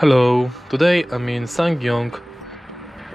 Hello, today I'm in Ssangyong,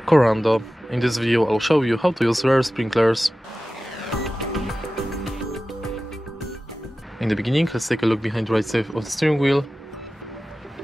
Korando. In this video I'll show you how to use rear sprinklers. In the beginning let's take a look behind the right side of the steering wheel.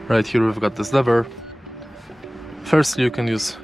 Right here we've got this lever. Firstly you can use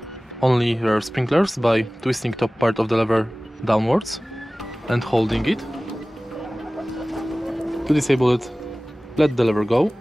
only rear sprinklers by twisting top part of the lever downwards and holding it. To disable it, let the lever go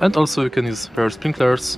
and also you can use rear sprinklers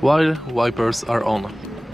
while wipers are on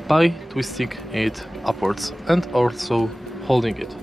by twisting it upwards and also holding it.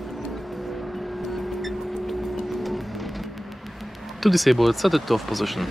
To disable it, set it to off position.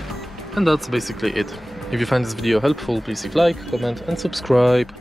And that's basically it. If you find this video helpful, please leave like, comment and subscribe.